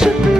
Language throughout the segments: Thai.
should be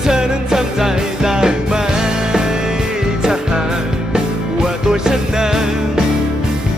เธอนั้นทำใจได้ไหม ถ้าหากว่าตัวฉันนั้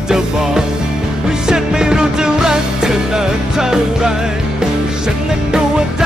จะบอกว่าฉันไม่รู้จะรักเธอนานเท่าไร ฉันนั้นรู้ว่าใจ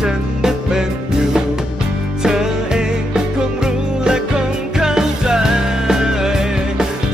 ฉันนั้นเป็นอยู่ เธอเองคงรู้และคงเข้าใจ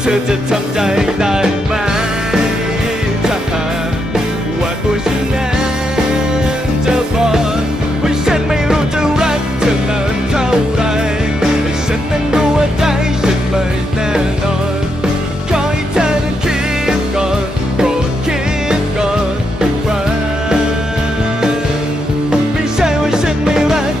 เธอจะทำใจ